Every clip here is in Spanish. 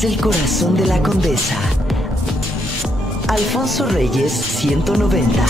Desde el corazón de la condesa. Alfonso Reyes 190.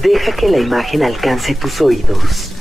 Deja que la imagen alcance tus oídos.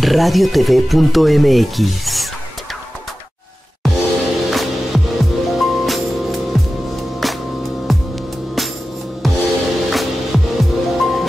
RadioTV.mx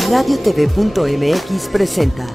RadioTV.mx presenta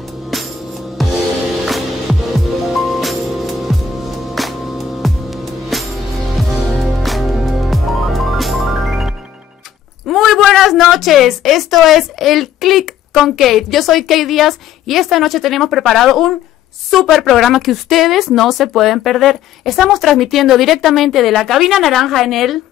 noches, esto es el Click con Kate. Yo soy Kate Díaz y esta noche tenemos preparado un super programa que ustedes no se pueden perder. Estamos transmitiendo directamente de la cabina naranja en el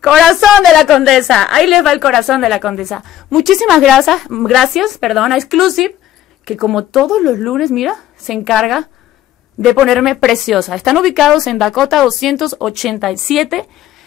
corazón de la condesa. Ahí les va el corazón de la condesa. Muchísimas gracias, gracias, perdón, a Exclusive, que como todos los lunes, mira, se encarga de ponerme preciosa. Están ubicados en Dakota 287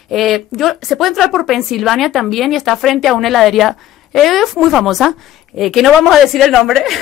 eh, yo, se puede entrar por Pensilvania también y está frente a una heladería eh, muy famosa, eh, que no vamos a decir el nombre.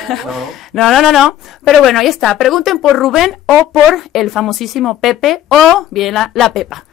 No. no, no, no, Pero bueno, ahí está. Pregunten por Rubén o por el famosísimo Pepe o bien la, la Pepa.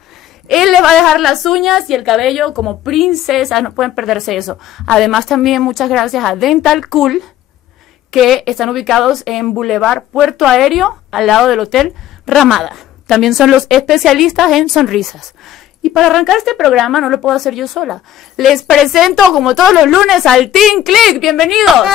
Él le va a dejar las uñas y el cabello como princesa, no pueden perderse eso. Además también muchas gracias a Dental Cool, que están ubicados en Boulevard Puerto Aéreo, al lado del Hotel Ramada. También son los especialistas en sonrisas. Y para arrancar este programa no lo puedo hacer yo sola. Les presento, como todos los lunes, al Team Click. Bienvenidos.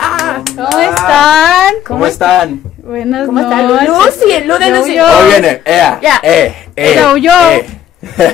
Ah, ¿Cómo están? ¿Cómo están? Buenas ¿Cómo están? Lucy, el lunes Lucy. yo. Hoy viene, ea, Ya. eh, eh, Yo, yo. eh.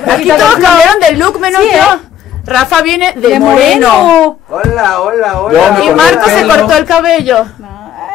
Aquí todos cambiaron de look menos Sí, yo. ¿eh? Rafa viene de, De moreno. moreno. Hola, hola, hola. Y Marco se cortó el cabello.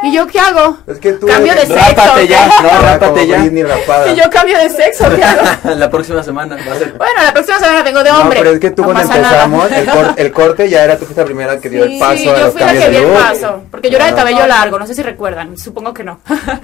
¿Y yo qué hago? Es que tú Cambio de sexo. Rápate ¿qué? ya, no, Ah, rápate ya. ¿Y yo cambio de sexo? ¿Qué hago? La próxima semana va a ser. Bueno, la próxima semana vengo de No, hombre. pero es que tú No cuando empezamos, el, cor- el corte ya era tú fuiste la primera que dio el paso Sí, a yo los fui la cambios que de di el paso. Porque yo era de No. cabello largo, no sé si recuerdan. Supongo que no.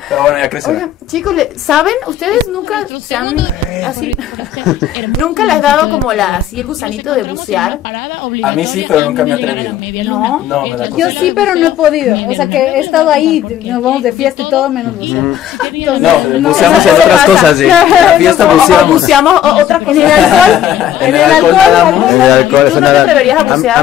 Pero bueno, ya creció. Oigan, chicos, ¿saben? Ustedes nunca se han así. este Nunca le has dado como la- así el gusanito de bucear. A mí sí, pero nunca me he antes de llegar a la atrevido. media No. No. Yo sí, pero no he podido. O sea, que he Les estado voy a ahí, nos vamos de fiesta y todo menos Entonces, No, buceamos en otras cosas, de la fiesta buceamos. buceamos o otra cosa. En el alcohol. En el alcohol. En el alcohol, ¿Tú eso nada. a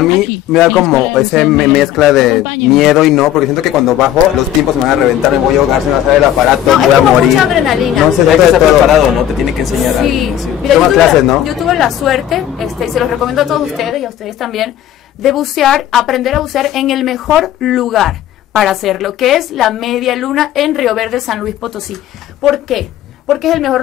mí me da como ese me- mezcla de miedo y no, porque siento que cuando bajo los tiempos me van a reventar, me voy a ahogar, se me va a salir el aparato, voy a morir. mucha adrenalina. No sé, todo. preparado, ¿no? Te tiene que enseñar algo. Sí, Toma tuve, clases, la, ¿no? yo tuve la suerte, este, y se los recomiendo a todos ustedes y a ustedes también, de bucear, aprender a bucear en el mejor lugar para hacerlo, que es la Media Luna en Río Verde, San Luis Potosí. ¿Por qué? Porque es el mejor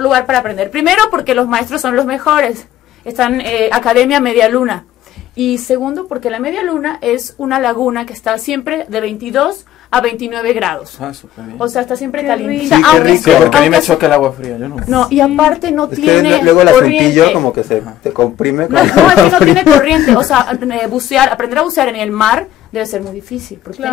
lugar para aprender. Primero, porque los maestros son los mejores. Están eh, Academia Media Luna. Y segundo, porque la Media Luna es una laguna que está siempre de 22 a 29 grados. Ah, súper bien. O sea, está siempre rico. Sí, qué rico. Sí, porque a mí me choca el agua fría, yo no. No, y aparte no Es que tiene luego el corriente. asuntillo como que se te comprime. No, como- no, es que no tiene corriente. O sea, bucear, aprender a bucear en el mar debe ser muy difícil. Porque tiene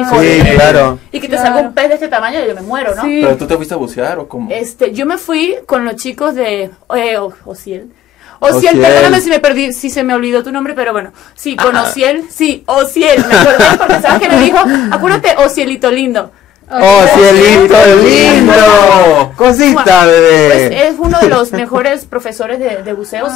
Claro. Sí, corriente. claro. Y que te Claro. salga un pez de este tamaño y yo me muero, ¿no? Sí. ¿Pero tú te fuiste a bucear o cómo? Este, yo me fui con los chicos de eh, O- Ociel. Ociel, Ociel. perdóname si me perdí, si se me olvidó tu nombre, pero bueno. Sí, con Ah. Ociel, sí, Ociel, me acordé porque sabes que me dijo, acuérdate, Ocielito lindo. ¡Oh, cielito lindo! Cosita, Pues bebé. es uno de los mejores profesores de, de buceo Ay.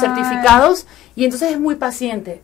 certificados y entonces es muy paciente.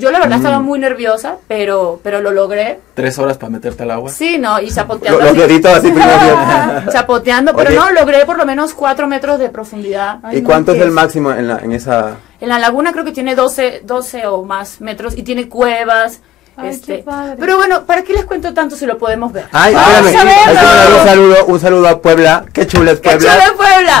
Yo la verdad Mm. estaba muy nerviosa, pero, pero lo logré. Tres horas para meterte al agua. Sí, no, y chapoteando. Los deditos así primero. chapoteando, pero Oye. no, logré por lo menos cuatro metros de profundidad. Ay, ¿Y no, cuánto es ¿qué el es? máximo en, la, en esa...? En la laguna creo que tiene 12, 12 o más metros y tiene cuevas. Ay, este, qué padre. pero bueno, ¿para qué les cuento tanto si lo podemos ver? Ay, espérame, un saludo, un saludo a Puebla. Qué chula es ¡Qué Puebla. chulo es Puebla!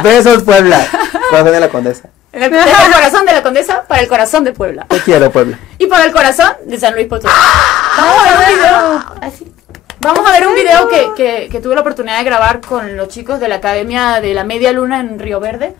Besos, Puebla. Corazón de la condesa. En el, el corazón de la condesa para el corazón de Puebla. Te quiero, Puebla. Y para el corazón de San Luis Potosí. Vamos a ver un video. Así. Vamos a ver un video que, que, que tuve la oportunidad de grabar con los chicos de la Academia de la Media Luna en Río Verde.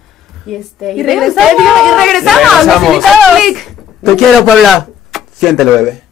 Y este Y regresamos. y regresamos. Regresamos. Invito a clic. Te quiero, Puebla. Siéntelo, bebé.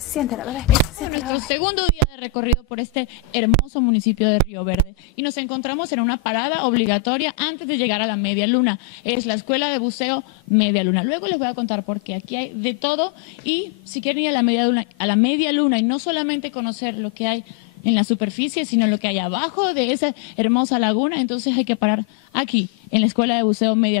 Siéntala, bebé. Es nuestro segundo día de recorrido por este hermoso municipio de Río Verde y nos encontramos en una parada obligatoria antes de llegar a la Media Luna. Es la Escuela de Buceo Media Luna. Luego les voy a contar por qué. Aquí hay de todo y si quieren ir a la Media Luna, a la Media Luna y no solamente conocer lo que hay en la superficie, sino lo que hay abajo de esa hermosa laguna, entonces hay que parar aquí, en la Escuela de Buceo Media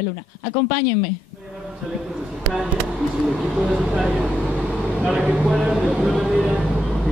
Luna. Acompáñenme. y su equipo de para que puedan de alguna manera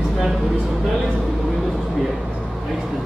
estar horizontales y moviendo sus piernas. Ahí está.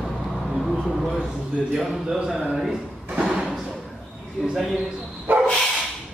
El buzo mueve sus sus dedos a la nariz. Ensayen eso.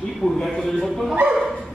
Y pulgar con el botón.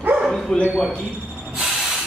Pones tu lengua aquí,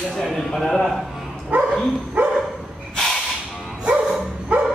ya sea en el paladar aquí.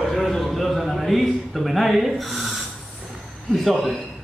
Presionen sus dedos a la nariz, tomen aire y soplen.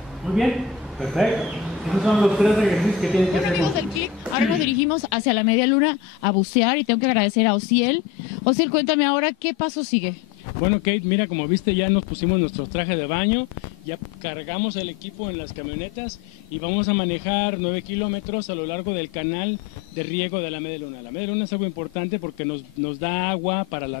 Muy bien, perfecto. Esos son los tres ejercicios que tienen que hacer. ahora nos dirigimos hacia la media luna a bucear y tengo que agradecer a Ociel. Ociel, cuéntame ahora qué paso sigue. Bueno, Kate, mira, como viste, ya nos pusimos nuestros trajes de baño, ya cargamos el equipo en las camionetas y vamos a manejar nueve kilómetros a lo largo del canal de riego de la Media Luna. La Media Luna es algo importante porque nos, nos da agua para la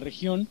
región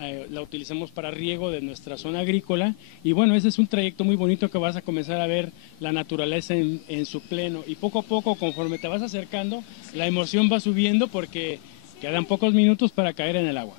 eh, la utilizamos para riego de nuestra zona agrícola y bueno, ese es un trayecto muy bonito que vas a comenzar a ver la naturaleza en, en, su pleno y poco a poco conforme te vas acercando la emoción va subiendo porque quedan pocos minutos para caer en el agua.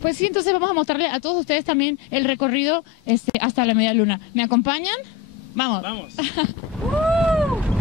Pues sí, entonces vamos a mostrarle a todos ustedes también el recorrido este, hasta la media luna. ¿Me acompañan? Vamos. Vamos.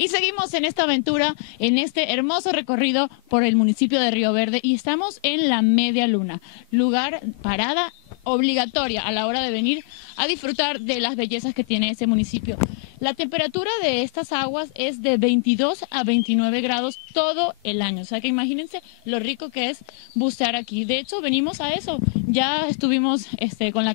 Y seguimos en esta aventura, en este hermoso recorrido por el municipio de Río Verde y estamos en la Media Luna, lugar parada obligatoria a la hora de venir a disfrutar de las bellezas que tiene ese municipio. La temperatura de estas aguas es de 22 a 29 grados todo el año. O sea que imagínense lo rico que es bucear aquí. De hecho, venimos a eso. Ya estuvimos este, con la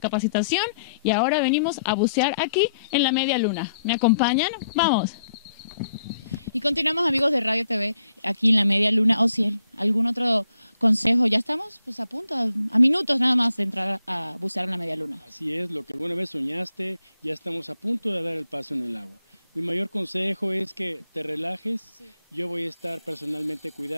capacitación y ahora venimos a bucear aquí en la media luna. ¿Me acompañan? Vamos.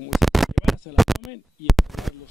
Como si llevaras al abdomen y los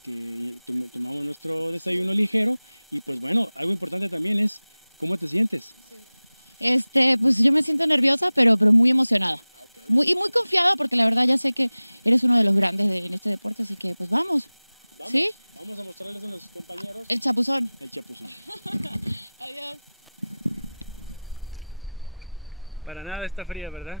Para nada está fría, ¿verdad?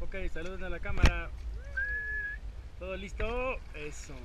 Ok, saluden a la cámara. ¿Todo listo? Eso.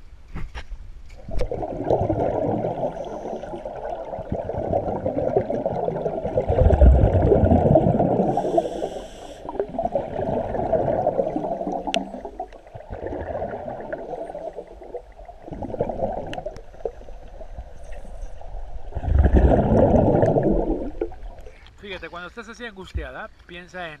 cuando estás así angustiada, piensa en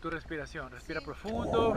tu respiración. Respira profundo.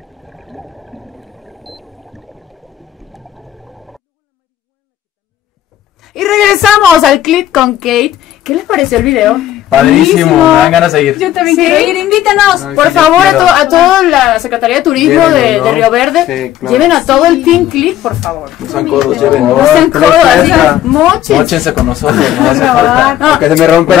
Regresamos al clip con Kate. ¿Qué les pareció el video? Padrísimo, me dan ganas de ir. Yo también Sí. quiero ir, invítanos. Por favor, a, to- a toda la Secretaría de Turismo de, Río Verde, Sí, claro. lleven a todo el Team Click, por favor. Usan codos, lleven. No sean ¿no? codos, así, moches. Móchense con nosotros, no hace falta. No, Que se me rompe el.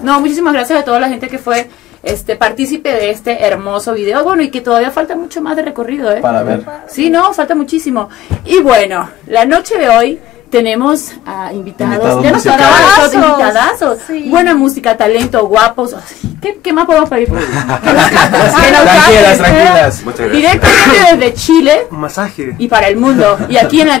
No, muchísimas gracias a toda la gente que fue este partícipe de este hermoso video. Bueno, y que todavía falta mucho más de recorrido, ¿eh? Para ver. Sí, no, falta muchísimo. Y bueno, la noche de hoy tenemos a invitados. Invitados ya nos musicales. pagaban los Invitadazos. Sí. Buena música, talento, guapos. ¿Qué, qué más podemos pedir? Tranquilas, tranquilas. Muchas gracias. Directamente desde Chile Un masaje. y para el mundo. Y aquí en la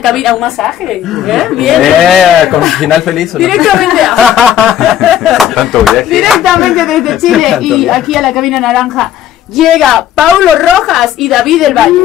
cabina un masaje. ¿eh? Bien. Eh, con final feliz. ¿o no? Directamente, Tanto viaje. directamente desde Chile y aquí a la cabina naranja llega Paulo Rojas y David del Valle.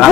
Ah,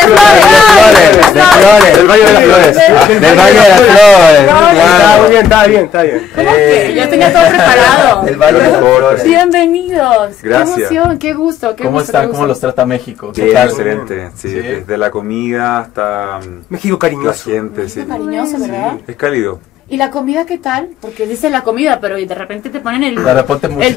De flores, del Valle de las Flores. Del Valle de las Flores. Está bien, está bien, está bien. ¿Cómo que? Ya tenía todo preparado. El Valle de las Flores. Bienvenidos. Qué Gracias. emoción, qué gusto. Qué ¿Cómo están? qué ¿Cómo los trata México? ¿Qué excelente. Sí, desde la comida hasta México la cariñoso. gente. Sí. Cariñoso, ¿verdad? Es cálido. ¿Y la comida qué tal? Porque dice la comida, pero de repente te ponen el, De repente el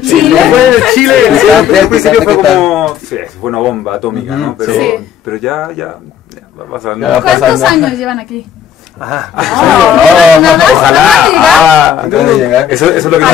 chile. De Chile, Al ¿Qué principio fue como. Sí, fue una bomba atómica, ¿no? Pero, sí. pero ya, ya, ya va pasando. Ya va ¿Cuántos pasando. años llevan aquí? Ajá. Oh, Nada, ojalá. Ah, Antes de llegar. Eso, eso es lo que nos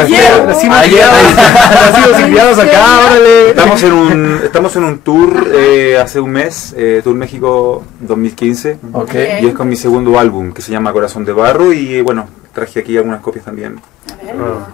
criados acá, órale. Estamos en un, estamos en un tour eh, hace un mes, eh, Tour México 2015. Ok. Y es con mi segundo álbum que se llama Corazón de Barro. Y bueno, traje aquí algunas copias también.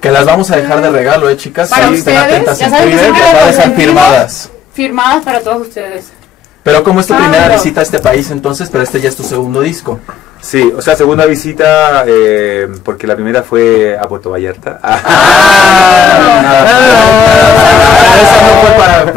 Que las vamos a dejar de regalo, ¿eh, chicas? Para Sí, ustedes, atentas ya en saben que Twitter, siempre ya las sabes, están firmadas. Firmadas para todos ustedes. Pero como es tu Ah, primera visita a este país entonces, pero este ya es tu segundo disco. Sí, o sea, segunda visita, eh, porque la primera fue a Puerto Vallarta.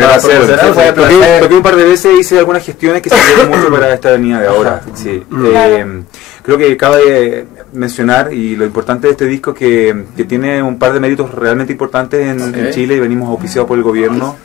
Ah, toqué, placer. toqué un par de veces, hice algunas gestiones que sirvieron mucho para esta avenida de ahora. Sí. Eh, creo que cabe mencionar, y lo importante de este disco, que, que tiene un par de méritos realmente importantes en. Chile y venimos auspiciados por el gobierno.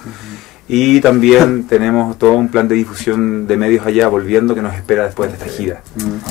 Y también tenemos todo un plan de difusión de medios allá volviendo que nos espera después de esta gira.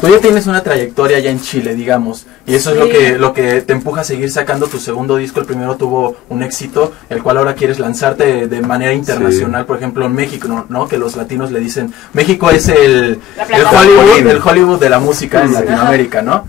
Tú ya tienes una trayectoria allá en Chile, digamos, y eso es lo Sí. que lo que te empuja a seguir sacando tu segundo disco. El primero tuvo un éxito, el cual ahora quieres lanzarte de, de manera internacional, por ejemplo en México, ¿no? ¿no? Que los latinos le dicen, México es el, el. Hollywood, el Hollywood de la música en Latinoamérica, ¿no?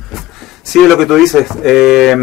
Sí, es lo que tú dices. Eh,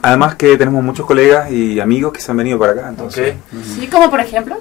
además que tenemos muchos colegas y amigos que se han venido para acá. Entonces, Ok. Sí, como por ejemplo.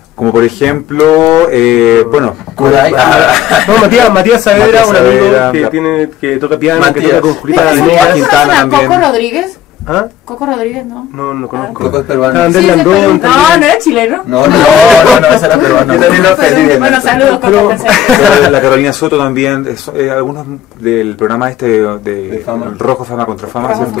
Como por ejemplo, eh, bueno, Kudai. No, Matías, Matías Saavedra, Matías un amigo Saavedra, que tiene que toca piano, Matías. que toca con Julieta ¿Ustedes Venegas. conocen Quintana también. Coco Rodríguez? ¿Ah? Coco Rodríguez, ¿no. No, no conozco. Coco es peruano. Andrés Sí, es de Landón. No, no era chileno. No, no, No, no, no, ese era peruano. Yo también lo perdí. de Bueno, saludos, Coco. Pero- la Carolina Soto también, es- eh, algunos del programa este de, de fama. Rojo Fama contra Fama, Rojo ¿cierto?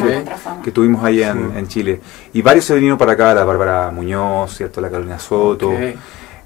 Fama Que- Fama. que tuvimos ahí en, en Chile. Y varios se vinieron para acá, la Bárbara Muñoz, ¿cierto? La Carolina Soto. Ok.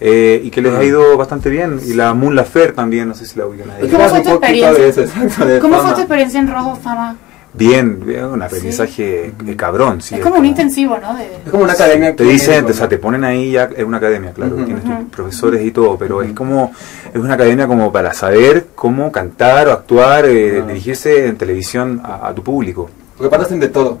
eh, y que les ha ido bastante bien. Y la Moon Lafer también, no sé si la ubican ahí. ¿Y cómo fue tu experiencia? ¿Cómo fue tu experiencia en Rojo Fama? Bien, bien, un aprendizaje eh, cabrón. Sí, es como un intensivo, ¿no? De... Es como una academia. Te dicen, o sea, te ponen ahí ya, es una academia, claro, tienes tus profesores y todo, pero es como, es una academia como para saber cómo cantar o actuar, eh, Ah. dirigirse en televisión a, a tu público. Porque aparte hacen de todo.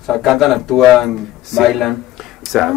O sea, cantan, actúan, Sí. bailan. O sea,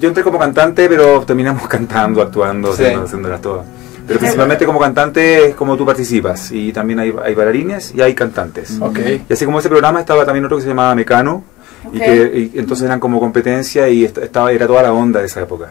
yo entré como cantante, pero terminamos cantando, actuando, Sí. haciendo, haciéndolas todas. Pero principalmente como cantante es como tú participas, y también hay, hay bailarines y hay cantantes. Ok. Y así como ese programa estaba también otro que se llamaba Mecano, y que y entonces eran como competencia y est- estaba era toda la onda de esa época.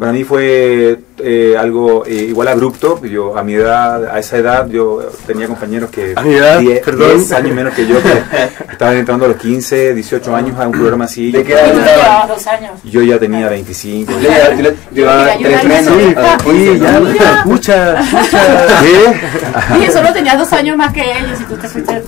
Para mí fue eh, algo eh, igual abrupto. Yo a mi edad, a esa edad, yo tenía compañeros que A mi edad, 10, perdón. 10 años menos que yo, que estaban entrando a los 15, 18 años a un programa así. ¿De qué Yo- edad llevabas dos años. Yo ya tenía 25. Yo ya- yo le- llevaba Mira, tres yo menos. Oye, 15, ya, escucha, escucha. ¿Qué? Dije, solo tenías dos años más que ellos y tú te fuiste. De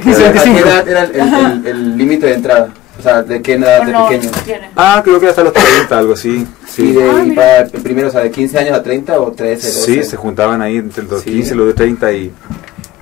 15 a ¿A qué 25. edad era el límite de entrada? Sea, ¿de qué edad de No, pequeño? tiene. Ah, creo que hasta los 30, algo así. Y, Sí, de, Ah, y para primero, o sea, de 15 años a 30 o 13, 12. sí, se juntaban ahí entre los Sí. 15 y los de 30 y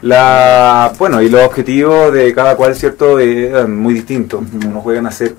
la bueno y los objetivos de cada cual cierto eh, eran muy distintos unos juegan a ser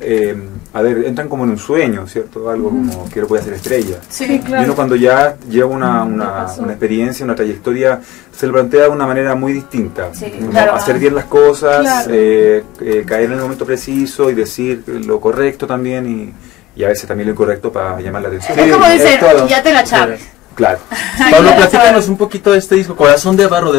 eh, a ver, entran como en un sueño, ¿cierto? Algo como quiero voy a ser estrella. Sí, Y uno cuando ya lleva una, una, una experiencia, una trayectoria, se lo plantea de una manera muy distinta. Sí, Como claro. Hacer bien las cosas, Claro. eh, eh, caer en el momento preciso y decir lo correcto también y, y a veces también lo incorrecto para llamar la atención. es como ya te la chaves. Claro. Pablo, platícanos un poquito de este disco, Corazón de Barro, ¿de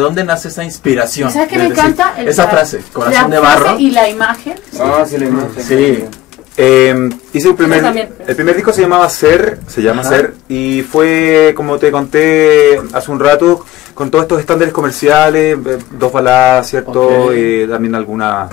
dónde nace esa inspiración? ¿Sabes qué me decir, encanta? El- esa frase, Corazón la de frase Barro. Y la imagen. Ah, sí, la imagen. Sí. Eh, hice el primer, el primer disco se llamaba Ser, se llama Ajá. Ser, y fue, como te conté hace un rato, con todos estos estándares comerciales, eh, dos baladas, ¿cierto? Ok. Eh, también alguna,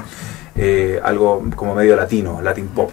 eh, algo como medio latino, Latin pop.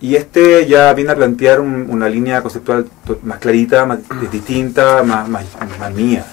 Y este ya viene a plantear un- una línea conceptual más clarita, más distinta, más, más, mía.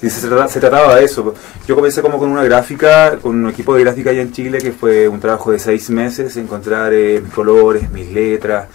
Se, trata- se trataba de eso. Yo comencé como con una gráfica, con un equipo de gráfica allá en Chile, que fue un trabajo de seis meses, encontrar eh, mis colores, mis letras,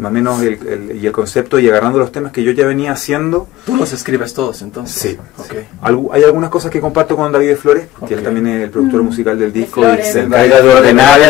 más o menos el, el- y el concepto, y agarrando los temas que yo ya venía haciendo. Tú los escribes todos, entonces. Sí. Ok. Algu- hay algunas cosas que comparto con David Flores, que él también es el productor musical del disco y Flores. se encarga de ordenarme.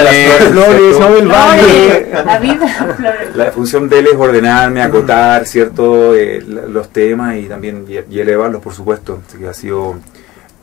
Flores, ¿cierto? no el baile. Flores, la vida, flores. La función de él es ordenarme, acotar, ¿cierto? Eh, los temas y también y, y elevarlos, por supuesto. Así que ha sido,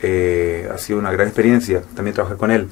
eh, ha sido una gran experiencia también trabajar con él.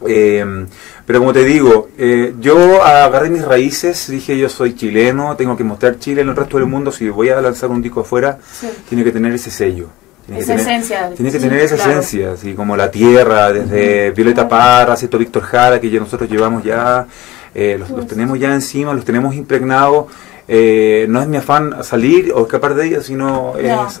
Eh, pero como te digo, eh, yo agarré mis raíces, dije yo soy chileno, tengo que mostrar Chile en el resto del mundo, si voy a lanzar un disco afuera, Sí. tiene que tener ese sello. Tiene que Esa tener- esencia. tiene que Sí, tener esa claro. esencia, así como la tierra, desde Violeta Parra, ¿cierto? Víctor Jara, que ya nosotros llevamos ya, eh, los, los tenemos ya encima, los tenemos impregnados. Eh, no es mi afán salir o escapar de ella, sino No, es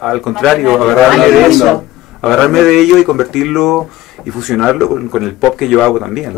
al contrario, agarrarme Ay, de eso. Agarrarme de ello y convertirlo y fusionarlo con, con el pop que yo hago también.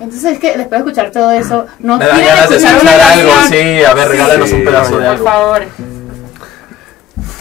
Entonces es que después de escuchar todo eso, no Me ganas de escuchar escuchar una algo, canción. sí. A ver, regálanos Sí, un pedazo de Por algo. favor.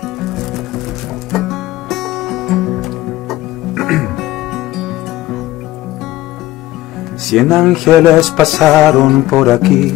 Cien ángeles pasaron por aquí,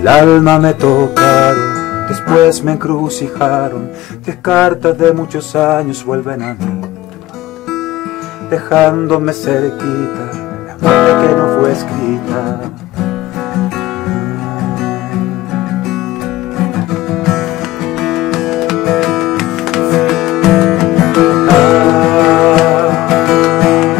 el alma me tocaron, después me encrucijaron, tres cartas de muchos años vuelven a mí, dejándome cerquita, la muerte que no fue escrita.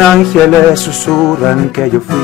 Ángeles susurran que yo fui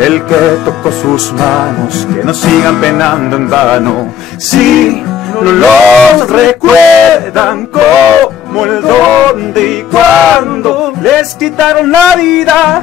el que tocó sus manos, que no sigan penando en vano. Si no los recuerdan como el dónde y cuándo les quitaron la vida,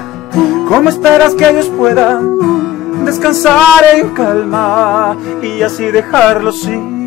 ¿cómo esperas que ellos puedan descansar en calma y así dejarlos ir?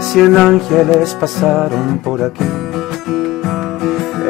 Cien ángeles pasaron por aquí,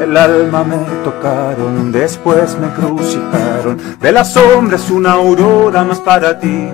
el alma me tocaron, después me crucificaron. De las sombras una aurora más para ti.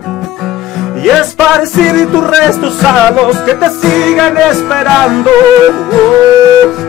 Y esparcir tus restos a los que te sigan esperando.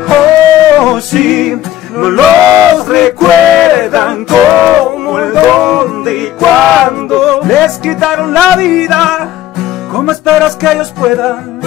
Oh, oh, sí, no los recuerdan les quitaron la vida. ¿Cómo esperas que ellos puedan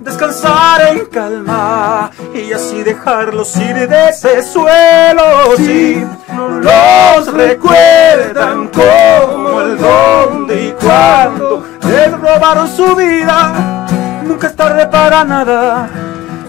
descansar en calma y así dejarlos ir de ese suelo? Si no los recuerdan como el dónde y cuándo les robaron su vida, nunca es tarde para nada.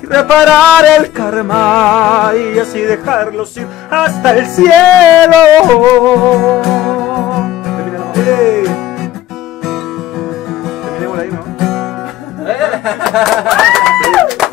y Reparar el karma y así dejarlos ir hasta el cielo.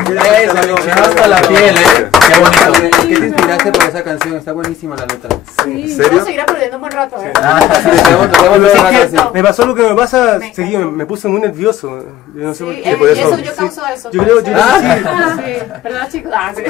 Eso, hasta la piel, ¿eh? Qué bonito. ¿Qué te inspiraste por esa canción, está buenísima la letra. ¿En Vamos serio? a seguir aprendiendo un buen rato, ¿eh? Sí, me pasó lo que me pasa, Me seguí, me, puse muy nervioso. Yo no sé Sí, por eh, qué. por eso. eso yo causo eso. Yo creo- yo sí. Ah, sí, ¿verdad, chicos? Ah, sí.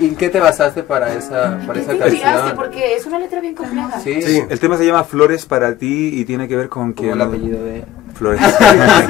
¿y, en qué te basaste para esa, para ¿Qué esa te inspiraste? canción? Porque es una letra bien compleja. Sí, Sí. El tema se llama Flores para ti y tiene que ver con que el apellido de... Flores.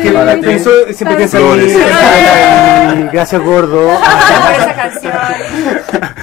Que Para ti. pensó, siempre piensa en mí. Flores. Gracias, gordo. Por esa canción.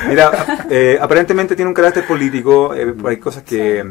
Mira, eh, aparentemente tiene un carácter político, eh, hay cosas que...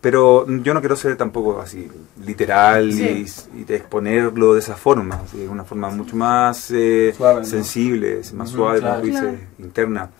Pero yo no quiero ser tampoco así literal y, y de exponerlo de esa forma, de una forma mucho más eh, Suave, ¿no? sensible, más Ujú, suave, claro. tú dices, interna.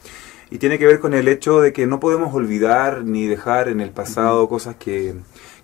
Y tiene que ver con el hecho de que no podemos olvidar ni dejar en el pasado cosas que,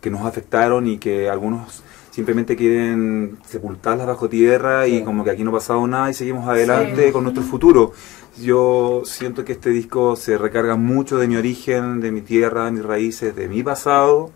que nos afectaron y que algunos simplemente quieren sepultarlas bajo tierra y Sí. como que aquí no ha pasado nada y seguimos adelante con nuestro futuro. Yo siento que este disco se recarga mucho de mi origen, de mi tierra, de mis raíces, de mi pasado,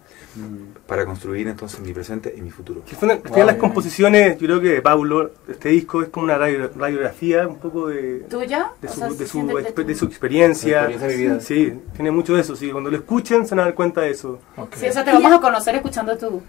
para construir entonces mi presente y mi futuro. Que Wow, las composiciones, yo creo que Paulo, este disco es como una radio- radiografía un poco de, ¿Tuya? de, O su, sea, de, su, de exper- de su experiencia. De experiencia vivida. Sí, tiene mucho de eso. Sí. Cuando lo escuchen se van a dar cuenta de eso. Ok. Sí, o sea, te vamos a conocer escuchando tu,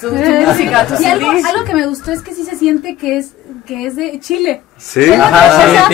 tu, tu música, tu Y algo, que me gustó es que sí se siente que es, que es de Chile. ¿Sí? Ajá,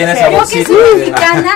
sí, que soy mexicana,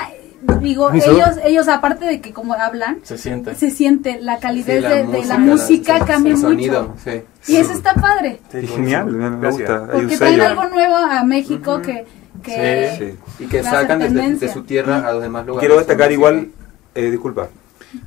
digo, ellos, ellos aparte de que como hablan, Se siente. se siente la Sí, calidez la de, la música sí, cambia el mucho. sonido, sí. Y eso está padre, genial, me, gusta. Porque traen sello. algo nuevo a México que, que Sí. Y que sacan desde, de su tierra a los demás lugares. Quiero destacar Sí. igual, eh, disculpa,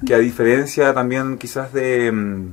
que a diferencia también quizás de, mm,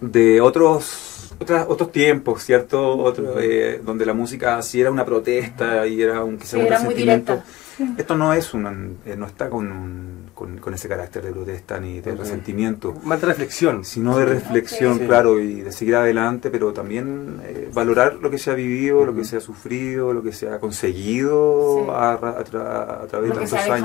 de otros otras, otros tiempos, ¿cierto? Otro, eh, donde la música sí era una protesta y era un, quizás Sí, un era muy resentimiento. directa. Esto no es una, eh, no está con, un- con, con ese carácter de protesta ni de resentimiento, Más de reflexión. sino de reflexión, claro, y de seguir adelante, pero también eh, valorar lo que se ha vivido, lo que se ha sufrido, lo que se ha conseguido Sí. a, ra- a tra- a través Lo de que se ha tantos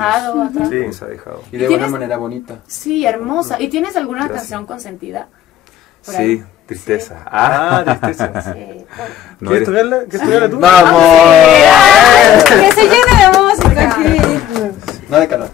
años. Sí. Lo que se ha dejado. Y de ¿Tienes- una manera bonita. Sí, hermosa. ¿Y tienes alguna Gracias. canción consentida? Por Sí, ahí. tristeza. Ah, Ah, tristeza. Sí, por- no ¿Quieres eres- estudiarla? ¿Quieres estudiarla tú? ¡Vamos! que se llene de música aquí. No de calor.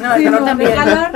No, Sí, calor no, también. de calor.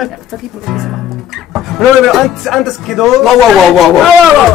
No, pero antes, antes que todo, Wow, wow, wow, wow, wow.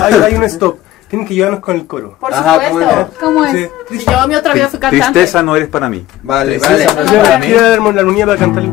hay, hay un stop. Tienen que llevarnos con el coro. Por Ajá, ¿cómo supuesto. es? ¿Cómo es? Sí. Si yo mi otra vida fui cantante. Tristeza no eres para mí. Vale, Tristeza, vale. no Quiero para mí. quiero darme la armonía para cantar.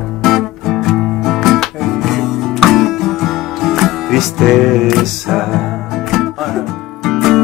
Tristeza.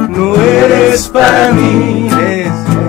No eres para mí.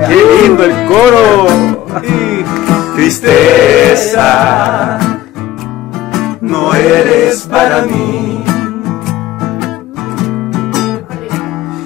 ¡Qué lindo el coro! Tristeza. No eres para mí.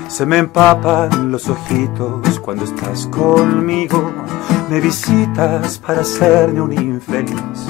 Se me empapan los ojitos cuando estás conmigo. Me visitas para hacerme un infeliz.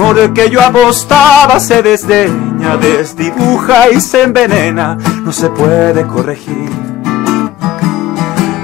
Amor que yo apostaba se desdeña, desdibuja y se envenena. No se puede corregir.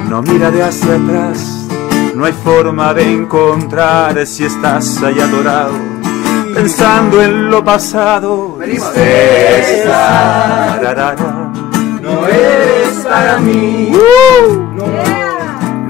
No mira de hacia atrás, no hay forma de encontrar si estás ahí adorado, pensando en lo pasado. Tristeza. No eres para mí.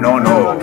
No, no,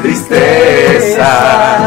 tristeza, no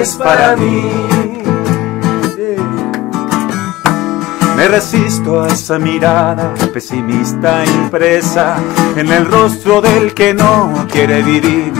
eres para mí. Me resisto a esa mirada pesimista impresa en el rostro del que no quiere vivir.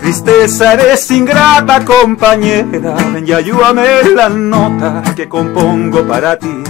Tristeza, eres ingrata compañera, y ayúdame la nota que compongo para ti.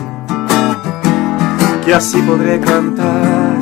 Que así podré cantar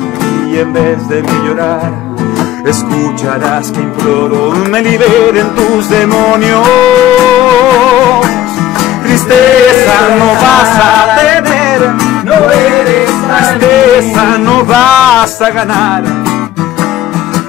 y en vez de mi llorar, escucharás que imploro me liberen tus demonios. Tristeza no vas a tener, no eres tristeza no vas a ganar.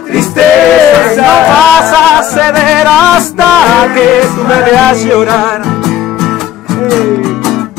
Tristeza no vas a ceder hasta que tú me veas llorar.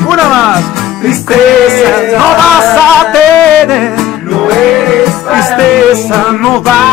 Una más. Tristeza no vas a tener, no eres tristeza no vas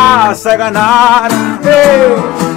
a ganar. Eh,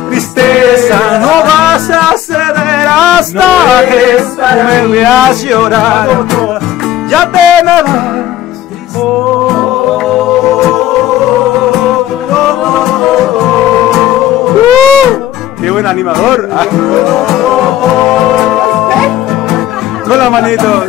Tristeza no vas a ceder hasta que tú me veas llorar. Ya te me vas. Oh, oh, oh, oh, oh. ¡Qué buen animador! Con la manito.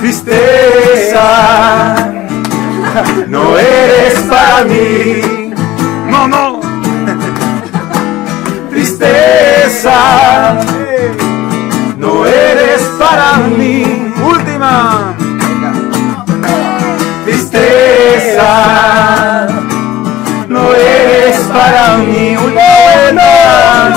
Tristeza, no eres para mí. No, no. Tristeza, no eres para mí. Última.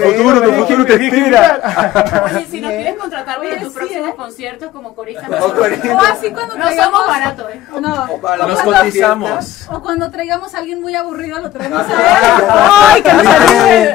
Futuro, tu futuro te espera. Oye, si nos quieres contratar para tus próximos conciertos como corista, O así cuando no traigamos- somos baratos, ¿eh? No. Nos cotizamos. O cuando traigamos a alguien muy aburrido, lo traemos a Ay, que nos.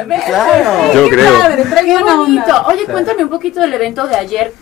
Ven. Yo creo. Qué bonito. Oye, cuéntame un poquito del evento de ayer.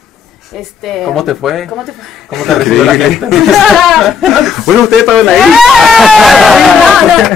Este, ¿Cómo te fue? ¿Cómo te fue? ¿Cómo te recibió la gente? Bueno, ustedes estaban ahí.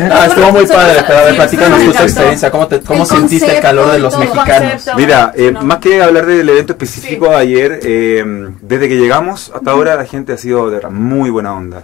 Ah, estuvo muy padre, pero a ver, Sí, platícanos sí, tu experiencia, ¿cómo, te, cómo El sentiste el concepto calor de los todo. El mexicanos? concepto. Mira, eh, No. más que hablar del evento específico de ayer, eh, desde que llegamos hasta ahora la gente ha sido de muy buena onda.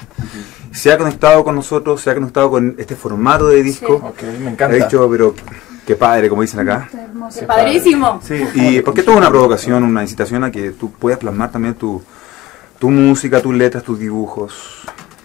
Se ha conectado con nosotros, se ha conectado con este formato de disco. Ok, me Ha encanta. dicho, pero qué padre, como dicen acá. Qué padrísimo. Sí. Y porque esto es una provocación, una incitación a que tú puedas plasmar también tu, tu música, tus letras, tus dibujos.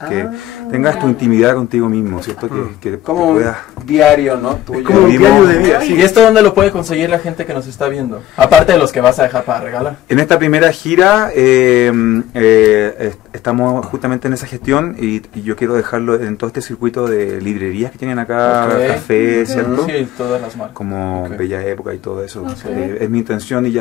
Que tengas tu intimidad contigo mismo, ¿cierto? Que, que, Como que un puedas... diario, ¿no? Tuyo. Como un diario de vida, sí. ¿Y esto dónde lo puede conseguir la gente que nos está viendo? Aparte de los que vas a dejar para regalar. En esta primera gira eh, eh, est- estamos justamente en esa gestión y, y yo quiero dejarlo en todo este circuito de librerías que tienen acá, Ok. café, ¿cierto? Sí, todas las marcas. Como Ok. Bella Época y todo eso. Eh, es mi intención y ya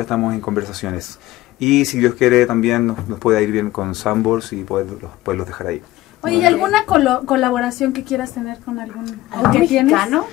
estamos en conversaciones. Y si Dios quiere también nos, nos puede ir bien con Sambors y poderlos, poderlos dejar ahí. Oye, ¿y alguna colo- colaboración que quieras tener con algún o ¿Algún que tienes? mexicano?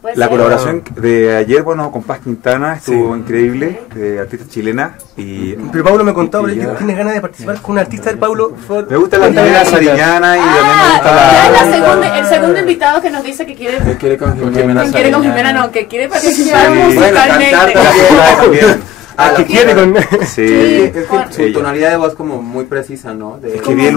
¿Puede La colaboración de ayer, bueno, con Paz Quintana estuvo Sí. increíble, de artista chilena. Y Pero Pablo me contaba y que ya. tiene ganas de participar con un artista del Pablo. Me gusta la Andrea Sariñana y también me Ah, gusta la... la segunda- el segundo invitado que nos dice que quiere, Que quiere con Jimena que quiere con. Jimena, no, que quiere participar Sí. Bueno, musicalmente. También. Ah, que quiere con. Sí. Es que su tonalidad de voz como muy precisa, ¿no? De, Que vi el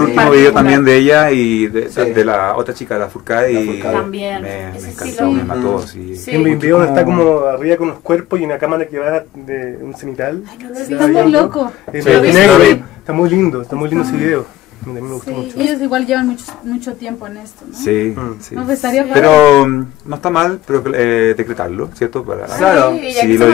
último video también de ella y de, Sí. de la otra chica, la Furcade, La y. También, me, me encantó, me mató. Sí. Sí. En mi video como- está como arriba con unos cuerpos y una cámara que va de un cenital. Ay, no lo Está muy loco. Está muy lindo, está muy lindo ese video. A mí me gustó Sí, mucho. ellos igual llevan mucho, mucho tiempo en esto, ¿no? Sí, Mm. sí. No, pues estaría. Pero mm, no está mal pero, eh, decretarlo, ¿cierto? Para, Claro. Sí, Si lo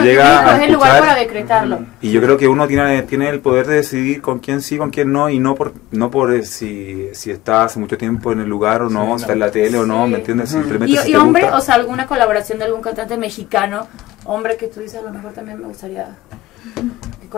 llega a es el lugar para decretarlo. Y yo creo que uno tiene, tiene el poder de decidir con quién sí, con quién no, y no por no por eh, si, si está hace mucho tiempo en el lugar o no, si está en la tele o no, Sí. ¿me entiendes? Ujú. Simplemente Y, si y hombre, gusta. o sea, alguna colaboración de algún cantante mexicano, hombre que tú dices, a lo mejor también me gustaría.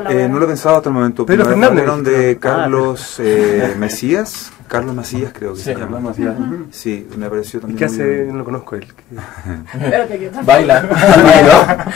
Eh, no lo he pensado hasta el momento. Pedro pero Fernández. hablaron de Ah. Carlos eh, Mesías. Carlos Macías creo que Sí, se llama. Carlos Macías. Sí, me pareció ¿Y también. qué muy hace? bien. No lo conozco él. Que. Baila.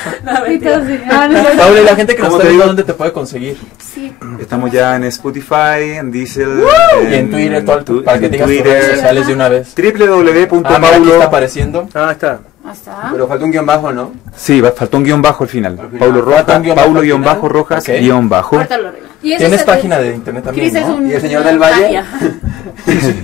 Y así. Ah. Paula, y la gente que nos ¿Cómo está viendo? ¿dónde te puede conseguir? Sí. Estamos ya en Spotify, en Diesel, Y en Twitter, todo el- para que en digas tus redes sociales de una vez. Ah, www.paulo está apareciendo. Ah, está. Ah. Pero falta un guion bajo, ¿no? Sí, faltó un guion bajo al final. Al final. Paulo Rojas, Paulo guion final. bajo Rojas, Ok. guion bajo. Y Tienes es el- página de internet también, ¿no? un... ¿Y el señor del Valle?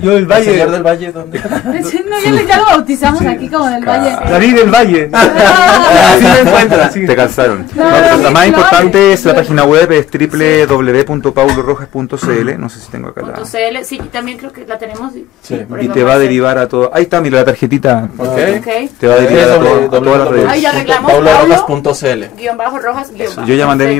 Yo del ¿El Valle. señor del Valle dónde? No, ya, le- ya lo bautizamos aquí como del Valle. David del Valle. Ah, Así me encuentra. Sí. Te calzaron. No, No, pero la más importante es la página web, es www.paulorojas.cl. No sé si tengo acá la. CL. Sí, y también creo que la tenemos. y- Sí. te va a derivar a todo. Ahí está, mira la tarjetita. Ok. Ok. Te va a Ay, ya paulorojas.cl. Guión bajo rojas, guion bajo. Yo ya mandé mi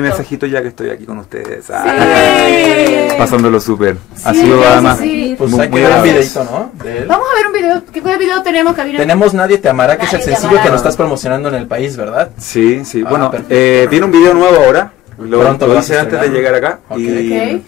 mensajito ya que estoy aquí con ustedes. Sí. Ay, pasándolo súper. Ha Sí, sido sí, además. sí. Pues muy- hay que ver un videito, ¿no? Vamos a ver un video. ¿Qué video tenemos, Cabina? Tenemos Nadie te amará, que es el sencillo que nos estás promocionando en el país, ¿verdad? Sí, sí. Ah, bueno, perfecto. eh, viene un video nuevo ahora. Lo, Pronto lo hice antes de llegar acá. Ok. Y, Ok.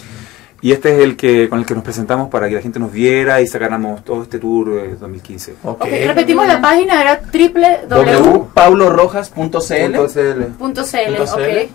Y este es el que con el que nos presentamos para que la gente nos viera y sacáramos todo este tour de 2015. Ok, repetimos la página, era www. www.paulorojas.cl .cl, ok.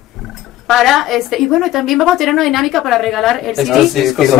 Para, este, y bueno, también vamos a tener una dinámica para regalar el CD. Estos discos que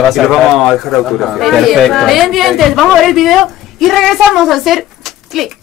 vas Y a los vamos a dejar autografiados. Perfecto. Pendientes, vamos a ver el video y regresamos a hacer clic.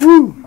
radiotv.mx,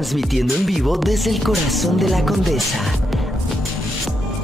transmitiendo en vivo desde el corazón de la condesa.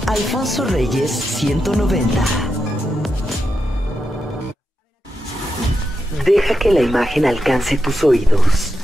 Alfonso Reyes 190. Deja que la imagen alcance tus oídos.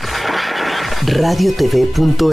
radiotv.mx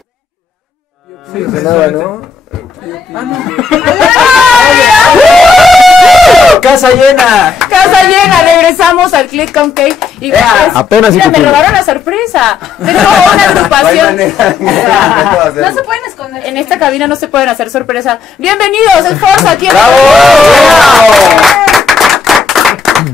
¡Casa llena! Casa llena, regresamos al Click on Cake. Y pues, Apenas mira, si me robaron la sorpresa. Tengo una agrupación. No se pueden esconder. En esta cabina no se pueden hacer sorpresas. Bienvenidos, es Forza aquí. en-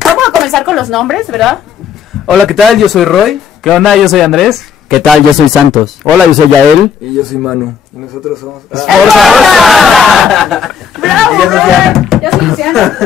Vamos a comenzar con los nombres, ¿verdad? Hola, ¿qué tal? Yo soy Roy. ¿Qué onda? Yo soy Andrés. ¿Qué tal? Yo soy Santos. Hola, yo soy Yael. Y yo soy Manu. Y nosotros somos... ¡Bravo, bravo! Yo soy Luciana.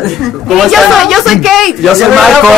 Y yo soy, yo soy Kate. Yo soy Marco.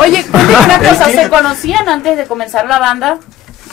Oye, cuéntame una cosa, ¿se conocían antes de comenzar la banda?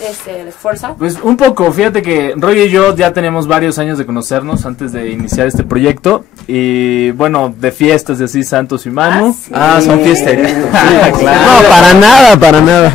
Este, de Forza. Pues un poco, fíjate que Roy y yo ya tenemos varios años de conocernos antes de iniciar este proyecto. Y bueno, de fiestas de así, Santos y Manu. Ah, son fiesteritos. claro. No, para nada, para nada.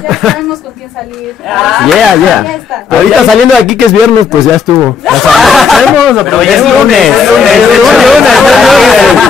Ya con quién salir. Ah. Yeah, Ya yeah. está. Ahorita saliendo de aquí que es viernes, pues ya estuvo. Aprovechemos, Pero ya es lunes. Es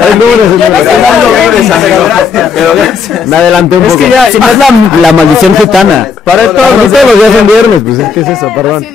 Es lunes, es Ya lunes. sé cómo Me adelanté un Es poco. que ya- Si no es la, maldición gitana. Para todos, todos los días son viernes, pues es que es eso, perdón.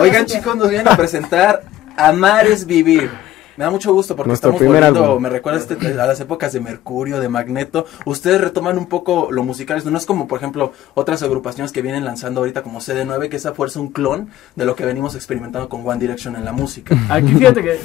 Oigan chicos, nos vienen a presentar Amar es Vivir. Me da mucho gusto porque Nuestro estamos primer volviendo, álbum. me recuerda este- a las épocas de Mercurio, de Magneto. Ustedes retoman un poco lo musical, no es como por ejemplo otras agrupaciones que vienen lanzando ahorita como CD9, que esa fuerza un clon de lo que venimos experimentando con One Direction en la música. Aquí fíjate que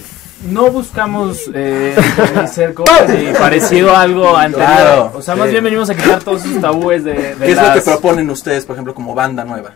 no buscamos eh, ser cosas y parecido a algo anterior. Claro, o sea, más sí. bien venimos a quitar todos esos tabúes de, de ¿Qué es lo que proponen ustedes, por ejemplo, como banda nueva?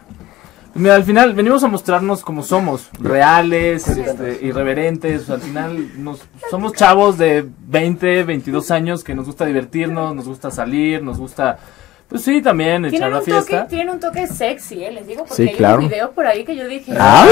Mira, al final venimos a mostrarnos como somos, reales, este, irreverentes. Al final nos, somos chavos de 20, 22 años que nos gusta divertirnos, nos gusta salir, nos gusta, pues sí, también echar Tienen la un, toque, fiesta. tienen un toque sexy, ¿eh? Les digo, porque Sí, hay claro. unos videos por ahí que yo dije... ¡Ay!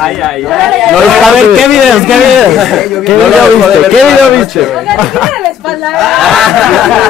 Ay, ay, Órale, ay. No, a ver, ¿qué videos? ¿Qué videos? ¿Qué video viste? ¿Qué video viste? Oigan, ¿tienen la espalda?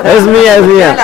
Es mía, es mía.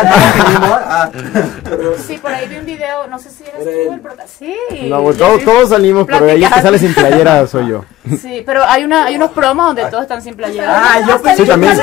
Sí, por ahí vi un video, no sé si eres tú el prota- Sí. No, pues, todos, salimos, pero ahí que sale sin playera soy yo. Sí, pero hay una hay unos promos donde todos están sin playera. Ah, yo pensé Sí, también.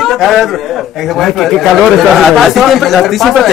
Ay, qué- qué calor está A ti siempre,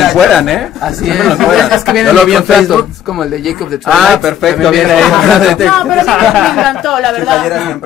¿eh? Así es. Es que viene Yo lo vi en Facebook. es como el de Jacob de Ah, Twilight. perfecto, También viene ahí. No, pero a mí me, me encantó, la verdad.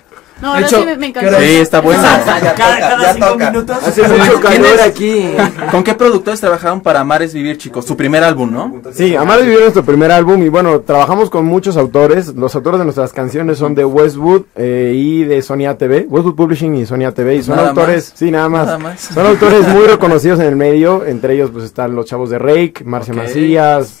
No, ahora sí me, me encantó. Sí, está bueno. Cada, cada cinco minutos. Hace mucho calor ¿Quiénes- aquí. ¿Con qué productores trabajaron para Amar es Vivir, chicos? Su primer álbum, ¿no? Sí, Amar es Vivir es nuestro primer álbum y bueno, trabajamos con muchos autores. Los autores de nuestras canciones son de Westwood eh, y de Sony ATV, Westwood Publishing y Sony ATV y son Nada autores, más. sí, nada más. Nada más. Son autores muy reconocidos en el medio, entre ellos pues están los chavos de Rake, Marcia. Macías,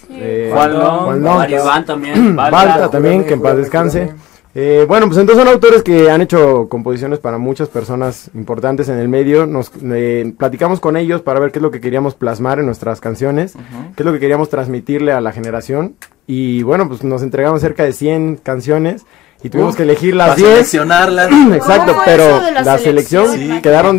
eh, Juan Long, Juan Long, también, Balta, Balta. también, que en paz descanse. Eh, bueno, pues entonces son autores que han hecho composiciones para muchas personas importantes en el medio. Nos eh, platicamos con ellos para ver qué es lo que queríamos plasmar en nuestras canciones, qué es lo que queríamos transmitirle a la generación. Y bueno, pues nos entregamos cerca de 100 canciones y tuvimos Uf, que elegir las para 10. seleccionarlas. Exacto, ¿Cómo fue pero la la, selección, selección? quedaron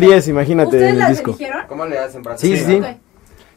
10, imagínate, ¿Ustedes en el las disco. eligieron? ¿Cómo le hacen para Sí, sí, sí.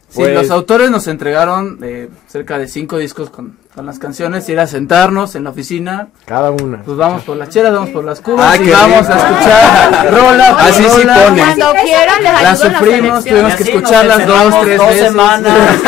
Sí, Pues- los autores nos entregaron eh, cerca de cinco discos con, con las canciones y era sentarnos en la oficina. Cada una. Pues vamos por las chelas, vamos por las cubas Ah, y vamos a escuchar rola. por Así sí pone. Cuando quieran les La ayudo en la sufrimos, selección. tuvimos que escucharlas dos, tres dos veces. semanas.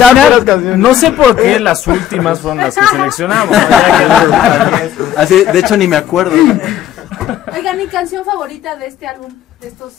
A no sé por qué las últimas fueron las que seleccionamos. Así, de hecho, ni me acuerdo. Oigan, mi canción favorita de este álbum, de estos...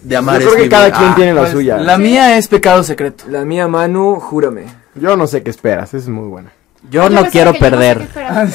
De amar Yo creo es que cada quien Ah, tiene la Pues, suya. La mía es Pecado Secreto. La mía, Manu, júrame. Yo no sé qué esperas, es muy buena. Yo Yo no quiero perder. esperar.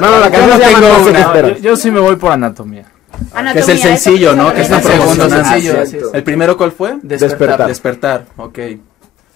No, no, la canción no se llama tengo No sé qué una. No, yo, esperas. yo sí me voy por anatomía. Anatomía, Que es el sencillo, ¿no? Que es el segundo Anatomía. sencillo. así es. ¿El primero cuál fue? Despertar. Despertar, ok. Esa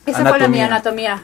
fue la Anatomía. mía, anatomía.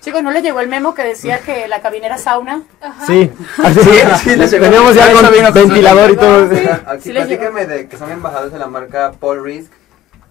Chicos, ¿no les llegó el memo que decía que la cabina era sauna? Sí, así sí, les llegó. Teníamos ya con ventilador y todo. Aquí Sí platíquenme de que son embajadores de la marca Paul Risk.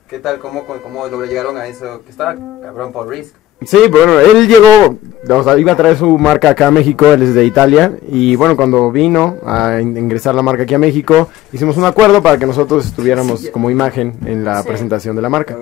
¿Qué tal? ¿Cómo, cómo, cómo lo llegaron a eso? Que estaba cabrón Paul Risk. Sí, bueno, él llegó, o sea, iba a traer su marca acá a México, él es de Italia, y bueno, cuando vino a in- ingresar la marca aquí a México, hicimos un acuerdo para que nosotros estuviéramos como imagen en la Sí. presentación de la marca.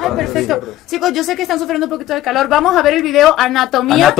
Ay, perfecto. Chicos, yo sé que están sufriendo un poquito de calor. Vamos a ver el video Anatomía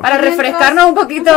para refrescarnos un poquito.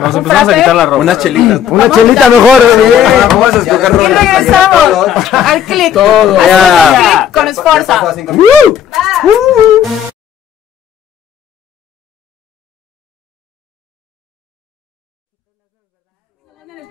Nos empezamos a quitar la ropa. Unas chelitas. Una chelita mejor. Vamos a escoger Y regresamos al click. Todo. Un click con Ya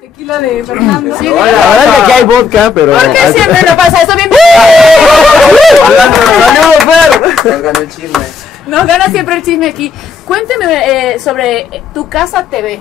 tequila de Fernando. Sí, La verdad es que aquí hay vodka, pero... ¿Por qué siempre lo pasa eso bien? Nos ganó el chisme. Nos gana siempre el chisme aquí. Cuénteme eh, sobre eh, tu casa TV.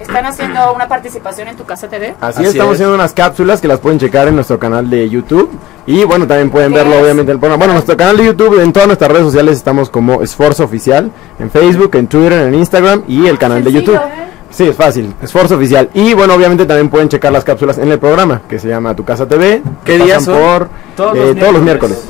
¿Están haciendo una participación en tu casa TV? Así, Así es, estamos es. haciendo unas cápsulas que las pueden checar en nuestro canal de YouTube. Y bueno, también pueden verlo Yes. obviamente en el programa. Bueno, nuestro canal de YouTube, en todas nuestras redes sociales estamos como Esfuerzo Oficial. En Facebook, en Twitter, en Instagram y el canal de Sencillo, YouTube. ¿eh? Sí, es fácil, Esfuerzo Oficial. Y bueno, obviamente también pueden checar las cápsulas en el programa que se llama Tu Casa TV. ¿Qué días son? Por, Todos eh, los todos los miércoles.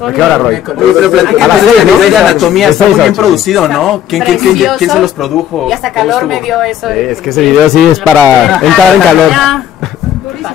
¿A qué hora, Roy? Oye, pero platícame A las de seis, ¿no? video de anatomía, está muy bien producido, ¿no? ¿Quién, quién, quién, Precioso. quién se los produjo? Y hasta ¿Cómo calor me dio eso. Es que ese video sí es para entrar en calor.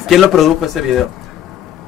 ¿Quién lo produjo ese video?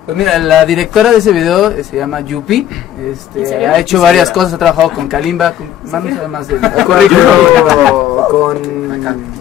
Pues mira, la directora de ese video eh, se llama Yupi. ¿En Este, ha hecho varias cosas, ha trabajado con Kalimba, con Manu sabe más de con...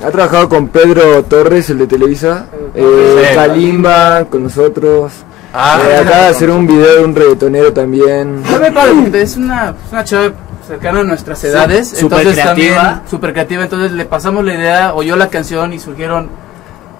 Ha trabajado con Pedro Torres, el de Televisa. Eh, Sí. Kalimba, con nosotros. Ah, Eh, acaba de hacer un video de un reggaetonero también. Padre, porque es una, una chava cercana a nuestras edades, súper entonces creativa. también súper creativa, entonces le pasamos la idea, oyó la canción y surgieron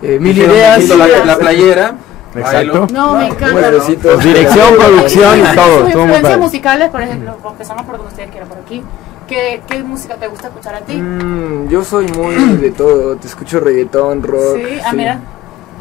eh, mil ideas. la playera. Exacto. No, me encanta. Pues dirección, producción y todo. Sus influencias musicales, por ejemplo, empezamos por donde ustedes quieran, por aquí. ¿Qué, ¿Qué música te gusta escuchar a ti? Mm, yo soy muy de todo. Te escucho reggaetón, rock. Sí, ah, mira.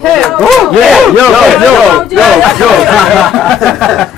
Yeah, yo, yo, yo, yo.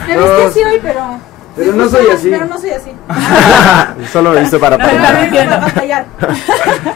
Me viste así hoy, pero... Pero no soy así. Pero no soy así. Solo lo hice. Para batallar.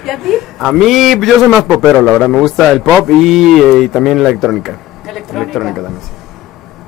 ¿Y a ti? A mí, yo soy más popero, la verdad. Me gusta el pop y, eh, y también la electrónica. Electrónica. Electrónica también. sí.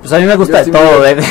Pues a mí me gusta Yo de sí todo, de- de-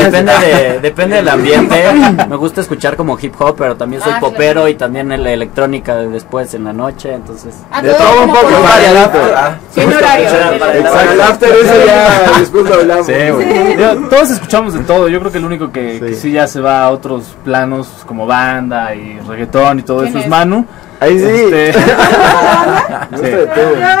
depende, de- depende del ambiente. Me gusta escuchar como hip hop, pero también soy Ah, popero claro. y también en la electrónica después en la noche, entonces... Ah, De todo un poco, por- variedad. Ah, Sin horario. Exacto. El after ese ya después lo hablamos. Sí, güey. Yo- todos escuchamos de todo. Yo creo que el único que, que Sí. sí ya se va a otros planos como banda y reggaetón y todo ¿Quién eso es es? Manu. Ahí sí. Este, Me gusta de todo.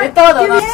De todo, ¿no? Sí,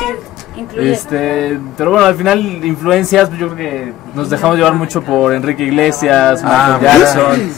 incluye. este, pero bueno, al final influencias, pues yo creo que nos dejamos llevar mucho por Enrique Iglesias, Ah, Michael Jackson,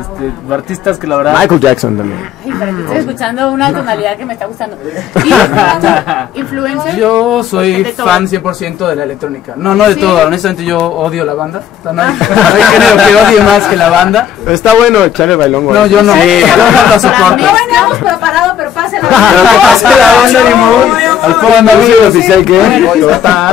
este, artistas que la verdad Michael Jackson también. Ay, pero que estoy escuchando una tonalidad que me está gustando. ¿Y influencer? Yo soy fan 100% de la electrónica. No, no de Sí. todo, honestamente yo odio la banda. Sea, No hay, no hay género que odie más que la banda. Está bueno echarle bailongo. No, yo no. Sí. No lo soporto. No veníamos preparado, pero pase la que pase la banda, ni modo. Al fondo, ¿No el oficial qué?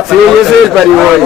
Sí, yo soy el pariboy.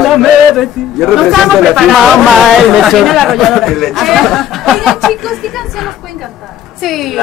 Yo No represento a la preparados. Mamá, el mechón. la arrolladora. Oigan, chicos, ¿qué canción nos pueden cantar? Sí.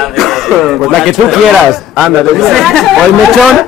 Pues la que tú quieras. Ándale. O el mechón.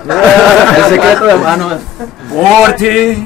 El secreto de mano. Ti.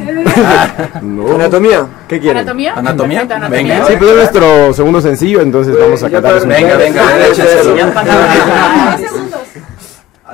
No. Anatomía. ¿Qué quieren? ¿Anatomía? ¿Anatomía? Perfecto, anatomía. Venga. Sí, pues es nuestro segundo sencillo, entonces vamos a cantar Venga, venga, échenselo. Segundos.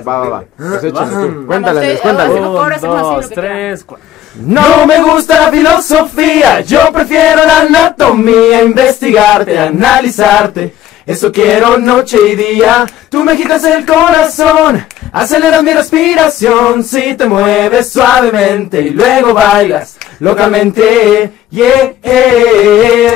Va, va, va. Pues échale Vamos. tú. Cuéntale, Vamos, cuéntale. hacemos coro, hacemos así, lo dos, tres, cuatro. No me gusta la filosofía, yo prefiero la anatomía, investigarte, analizarte. Eso quiero noche y día. Tú me quitas el corazón, aceleras mi respiración. Si te mueves suavemente y luego bailas locamente. Yeah,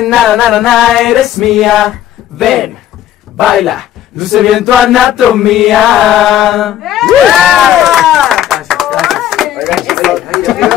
nada, nada, nada, eres mía. Ven, baila, luce bien tu anatomía.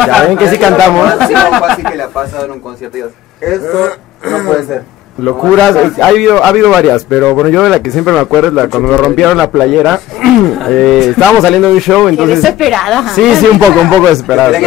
Ya ven que sí cantamos. fácil que le ha pasado en un concierto y esto no puede ser. Locuras, ha habido, ha habido varias, pero bueno, yo de la que siempre me acuerdo es la cuando me rompieron la playera. eh, estábamos saliendo de un show, Qué entonces. desesperada. Sí, sí, un poco, un poco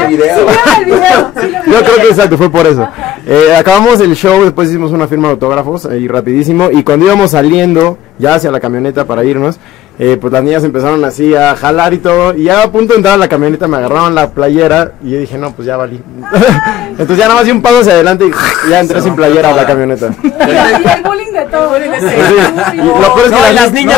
video. Yo creo que exacto, fue por eso. Eh, acabamos el show, después hicimos una firma de autógrafos ahí rapidísimo y cuando íbamos saliendo ya hacia la camioneta para irnos, eh, pues las niñas empezaron así a jalar y todo y ya a punto de entrar a la camioneta me agarraron la playera y yo dije, no, pues ya valí. Entonces ya nada más di un paso hacia adelante y ya entré sin playera a la camioneta. Y el bullying de todo. Sí, sí. Y lo peor es que No, y las niñas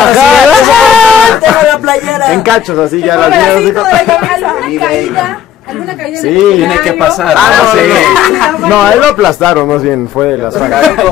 así, Ajá. Tengo la playera. En cachos así ya las niñas así. ¿Alguna caída? ¿Alguna caída en el Sí, Tiene que pasar. Ah, ¿no? Sí. no, no, a él lo aplastaron, más bien, fue de las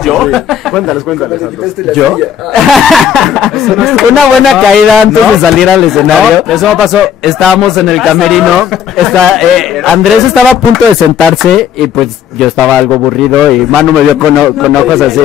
¿Yo? Cuéntales, cuéntales. Santos. ¿Yo? Una buena caída antes No. de salir al escenario. No, eso no pasó. Estábamos en el camerino. Está, eh, Andrés estaba a punto de sentarse y pues yo estaba algo aburrido y Manu me vio con, o- con ojos así.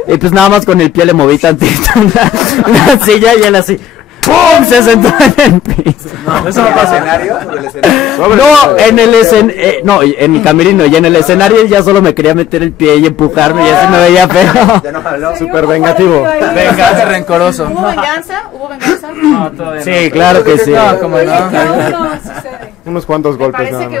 Y pues nada más con el pie le moví tantito una, una silla y él así. ¡Pum! Se sentó en el piso. No, eso no pasó. escenario? ¿Sobre el escenario? No, en el escen eh, no, en mi camerino y en el escenario ya solo me quería meter el pie y empujarme y así me veía feo. Ya no. Súper vengativo. Venganza rencoroso. ¿Hubo venganza? ¿Hubo venganza? No, todavía Sí, no. claro que sí. No, como no. no sucede. Unos cuantos Me golpes nada parece que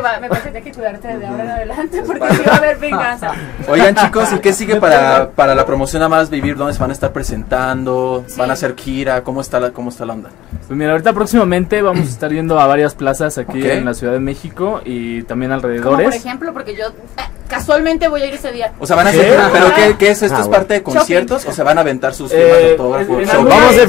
va, me parece que hay que cuidarte de ahora en adelante porque sí va a haber venganza. Oigan chicos, ¿y qué sigue para, para la promoción a más vivir? ¿Dónde se van a estar presentando? ¿Van a hacer gira? ¿Cómo está la, cómo está la onda? Pues mira, ahorita próximamente vamos a estar yendo a varias plazas aquí en la Ciudad de México y también Como por alrededores. ejemplo, porque yo eh, casualmente voy a ir ese día. O sea, van a hacer, ¿pero qué, qué es esto? Ah, ¿Es bueno. parte de conciertos o se van a aventar sus firmas Eh, de autógrafos? Vamos a hacer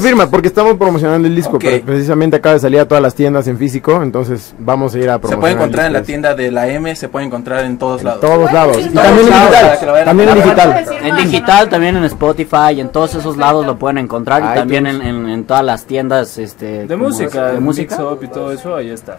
firma porque estamos promocionando el disco, pero precisamente acaba de salir a todas las tiendas en físico, entonces vamos a ir a Se promocionar. puede el encontrar en la tienda de la M, se puede encontrar en todos lados. Todos lados. Y también en digital. También en digital. En no, también en Spotify, en todos esos lados lo pueden encontrar y también en, en- en todas las tiendas este, De música, de música. Y todo eso, ahí está.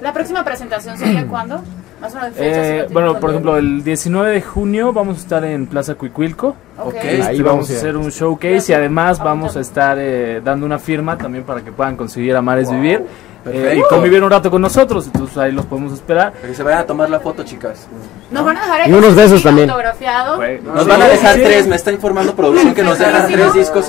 La próxima presentación sería cuándo? Más o menos fechas, Eh, bueno, por ejemplo, el 19 de junio vamos a estar en Plaza Cuicuilco. Ok. Este, Ahí vamos a hacer un showcase y además vamos a estar eh, dando una firma también para que puedan conseguir Amares Vivir eh, y convivir un rato con nosotros. Entonces ahí los podemos esperar. Para que se vayan a tomar la foto, chicas. Nos van a dejar Y unos besos también. autografiado. Güey, Nos sí, van a dejar sí. tres, me está informando producción que nos dejan tres discos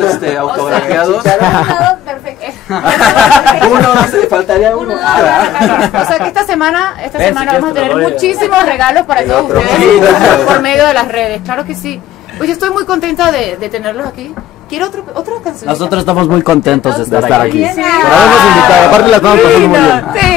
este, autografiados. Perfecto. Uno, no sé, faltaría uno. O sea que esta semana, esta Ven, semana si vamos a tener muchísimos regalos para todos ustedes Sí, por medio de las redes. Claro que sí. Pues yo estoy muy contenta de, de tenerlos aquí. Quiero otro, otra canción. Nosotros estamos muy contentos de estar, estar aquí. aquí. Por habernos invitado. Aparte la estamos pasando muy bien. Sí.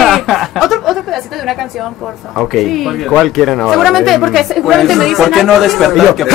Otro, otro pedacito de una canción, por favor. Ok, Sí. ¿cuál quieren ahora? Seguramente, porque seguramente me dicen. ¿Por qué no "Ay, despertar?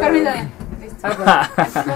Daniel.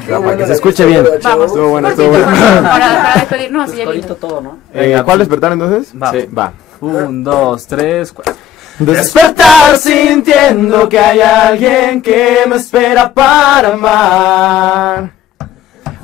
no, para que se escuche bien. Vamos. Estuvo bueno, estuvo. Para, para despedirnos así. Lindo. todo, ¿no? Eh, ¿Cuál despertar entonces? Va. Sí, va. Un, dos, tres, cuatro. Despertar sintiendo que hay alguien que me espera para amar.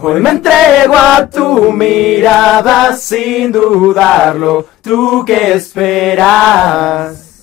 Hoy me entrego a tu mirada sin dudarlo. ¿Tú qué esperas?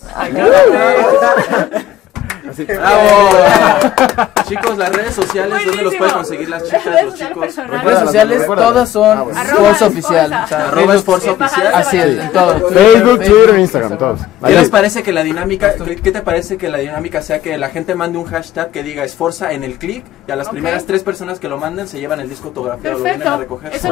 ¡Bravo! Chicos, las redes sociales, ¿dónde los pueden conseguir las chicas, los chicos? redes sociales todas son Arroba Esforzo Oficial. Esforza. O sea, Arroba Oficial. Así es, en todo. Facebook, Twitter, Instagram, todos. ¿Qué les parece que la dinámica, qué te parece que la dinámica sea que la gente mande un hashtag que diga esforza en el clic y a las primeras tres personas que lo manden se llevan el disco autografiado, lo vienen a Perfecto. recoger? Eso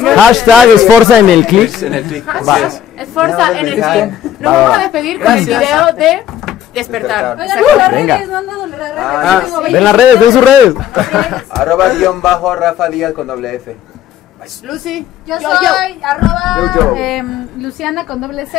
lo- Hashtag esforza en el click. En el clic. Esforza en el Dejar. Nos vamos a despedir con el video de Despertar. Las Venga. redes, no han dado las redes. Ah, Den las redes, den sus redes. Arroba guion bajo Rafa Díaz con doble F. Lucy. Yo Yo, soy arroba Yo, yo. em, Luciana con doble C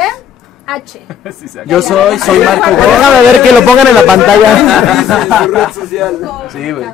H. Yo soy, soy Marco. Déjame ver que lo pongan en la pantalla. en su red social. Sí, güey.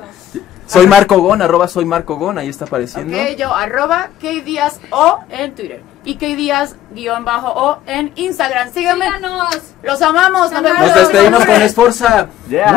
Soy Marco Gon, arroba soy Marco Gon, ahí está apareciendo. Ok, yo arroba K Díaz O en Twitter y K Díaz guion bajo O en Instagram. Síganme. Síganos. Los amamos. Nos vemos. Nos despedimos con Esforza. Yeah.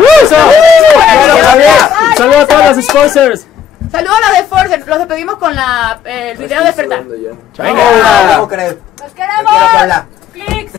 Saludos a todos los sponsors. Saludos a los de Force. Los despedimos con la, eh, el video de despertar. Venga. ¡Los queremos! ¡Clics!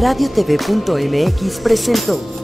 Radiotv.mx presentó